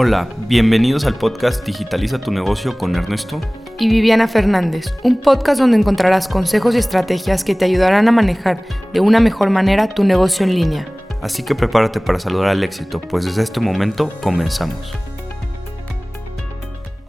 Hola, bienvenidos al podcast Digitaliza tu negocio con Ernesto y Viviana Fernández, un podcast donde encontrarás consejos y estrategias que te ayudarán a manejar de una mejor manera tu negocio en línea. Así que prepárate para saludar al éxito, pues desde este momento comenzamos.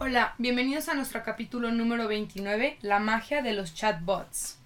Hola, bienvenidos a nuestro capítulo número 29, la magia de los chatbots.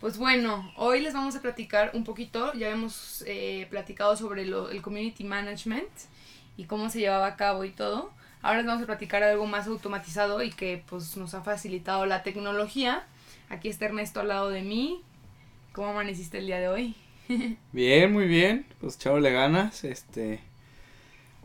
Pues bueno, hoy les vamos a platicar un poquito, ya hemos eh, platicado sobre el community management y cómo se llevaba a cabo y todo. Ahora les vamos a platicar algo más automatizado y que pues nos ha facilitado la tecnología. Aquí está Ernesto al lado de mí. ¿Cómo amaneciste el día de hoy? bien, muy bien. Pues le ganas, este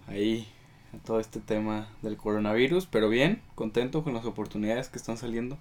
ahí a todo este tema del coronavirus, pero bien, contento con las oportunidades que están saliendo.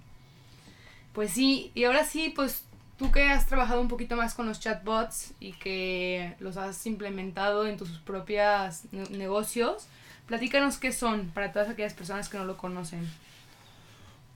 Pues sí, y ahora sí, pues tú que has trabajado un poquito más con los chatbots y que los has implementado en tus propios negocios, platícanos qué son para todas aquellas personas que no lo conocen.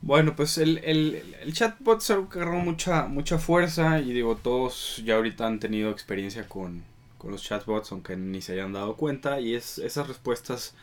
Bueno, pues el, el, el chatbot que agarró mucha, mucha fuerza y digo, todos ya ahorita han tenido experiencia con, con los chatbots, aunque ni se hayan dado cuenta, y es esas respuestas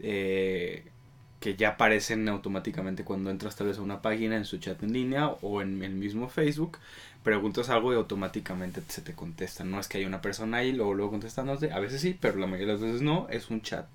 eh, que ya aparecen automáticamente cuando entras tal vez a una página en su chat en línea o en el mismo Facebook, preguntas algo y automáticamente se te contesta. No es que haya una persona ahí luego luego contestándote, a veces sí, pero la mayoría de las veces no, es un chat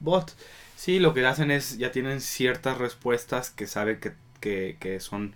bot. Sí, lo que hacen es ya tienen ciertas respuestas que sabe que, que, que son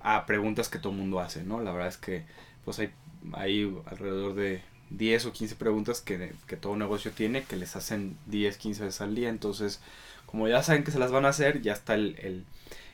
a preguntas que todo el mundo hace, ¿no? La verdad es que pues hay, hay alrededor de 10 o 15 preguntas que, que todo negocio tiene que les hacen 10, 15 veces al día, entonces como ya saben que se las van a hacer, ya está el, el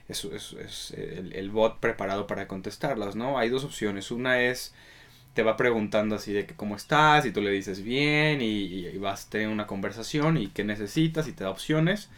es, es, el, bot preparado para contestarlas, ¿no? Hay dos opciones. Una es, te va preguntando así de que cómo estás y tú le dices bien y, vas a tener una conversación y qué necesitas y te da opciones.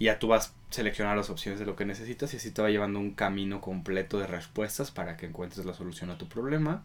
Y ya tú vas a seleccionar las opciones de lo que necesitas y así te va llevando un camino completo de respuestas para que encuentres la solución a tu problema.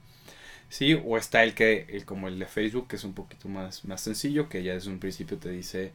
¿Sí? O está el que, el, como el de Facebook, que es un poquito más, más sencillo, que ya desde un principio te dice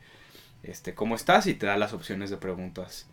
este, ¿cómo estás? Y te da las opciones de preguntas.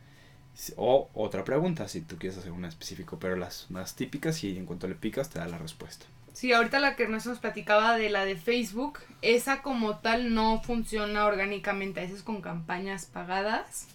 O otra pregunta, si tú quieres hacer una específico, pero las más típicas y en cuanto le picas te da la respuesta. Sí, ahorita la que nos platicaba de la de Facebook, esa como tal no funciona orgánicamente, esa es con campañas pagadas,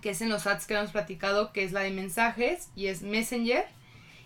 que es en los ads que hemos platicado, que es la de mensajes y es Messenger.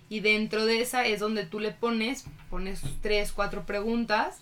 Y dentro de esa es donde tú le pones, pones tres, cuatro preguntas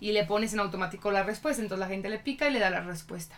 y le pones en automático la respuesta. Entonces la gente le pica y le da la respuesta.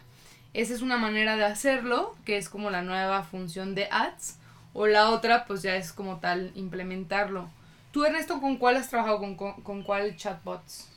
Esa es una manera de hacerlo, que es como la nueva función de ads. O la otra, pues ya es como tal implementarlo. ¿Tú, Ernesto, con cuál has trabajado? ¿Con, con, cuál chatbots?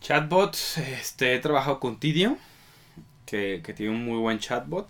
Chatbots, este, he trabajado con Tidio, que, tiene un muy buen chatbot.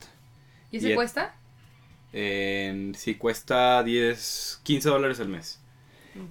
¿Y ese cuesta? sí, cuesta 10, 15 dólares al mes.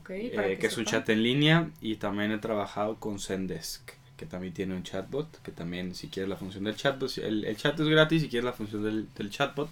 Okay, eh, que, es un chat en línea y también he trabajado con Zendesk que también tiene un chatbot, que también si quieres la función del chatbot, el, el chat es gratis, si quieres la función del, del, chatbot,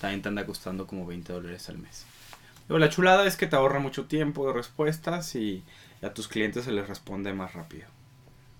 también te anda costando como 20 dólares al mes. Luego la chulada es que te ahorra mucho tiempo de respuestas y a tus clientes se les responde más rápido.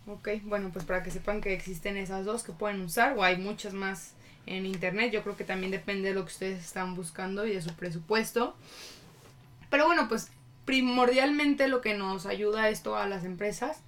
Ok, bueno, pues para que sepan que existen esas dos que pueden usar, o hay muchas más en internet, yo creo que también depende de lo que ustedes están buscando y de su presupuesto. Pero bueno, pues primordialmente lo que nos ayuda esto a las empresas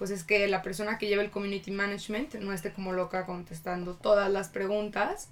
pues es que la persona que lleva el community management no esté como loca contestando todas las preguntas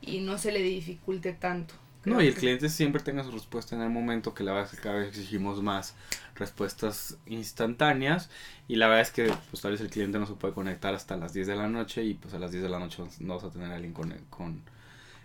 y no se le dificulte tanto. No, y el cliente siempre tenga su respuesta en el momento, que la verdad es que cada vez exigimos más respuestas instantáneas y la verdad es que pues tal vez el cliente no se puede conectar hasta las 10 de la noche y pues a las 10 de la noche no vas a tener a alguien con, con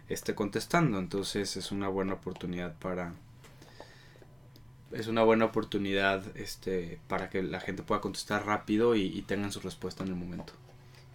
este contestando, entonces es una buena oportunidad para es una buena oportunidad este, para que la gente pueda contestar rápido y, tengan su respuesta en el momento.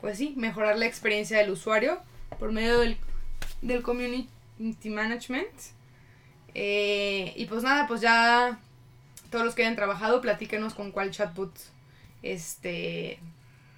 Pues sí, mejorar la experiencia del usuario por medio del, del community management. Eh, y pues nada, pues ya todos los que hayan trabajado, platíquenos con cuál chatbot este,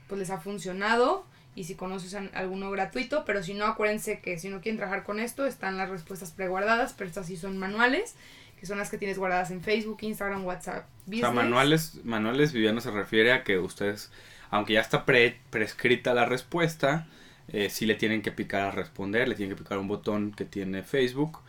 pues les ha funcionado y si conoces alguno gratuito, pero si no, acuérdense que si no quieren trabajar con esto, están las respuestas preguardadas, pero estas sí son manuales que son las que tienes guardadas en Facebook, Instagram, WhatsApp. Business. O sea, manuales, manuales, Viviana se refiere a que ustedes, aunque ya está pre, prescrita la respuesta, eh, sí le tienen que picar a responder, le tienen que picar un botón que tiene Facebook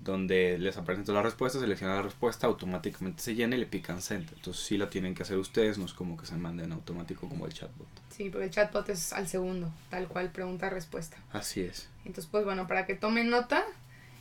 donde les aparecen todas las respuestas, seleccionan la respuesta, automáticamente se llena y le pican send. Entonces sí la tienen que hacer ustedes, no es como que se manden automático como el chatbot. Sí, porque el chatbot es al segundo, tal cual, pregunta-respuesta. Así es. Entonces, pues bueno, para que tomen nota.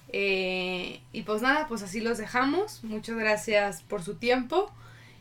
eh, y pues nada, pues así los dejamos. Muchas gracias por su tiempo.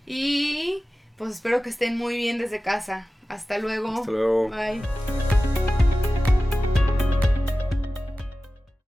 Y pues espero que estén muy bien desde casa. Hasta luego. Hasta luego. Bye.